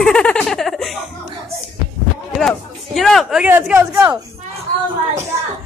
Get up. Get up. Okay, let's go. Let's go. Oh my god.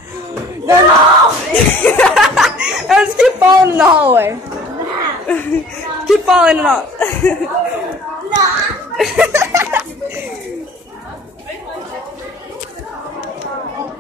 No. no. Just keep falling in the hallway. keep falling and up.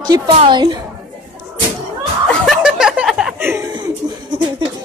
keep falling.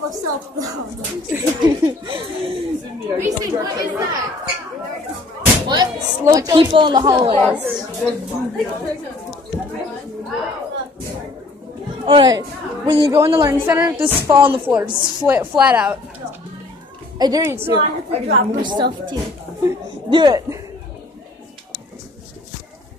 Myself down. Reese, what is that? What? Slow people in the hallways. Alright, when you go in the learning center, just fall on the floor. Just flat, flat out. I dare you No, I to. have to drop myself too. Do it.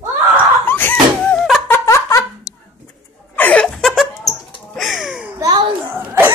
That was No.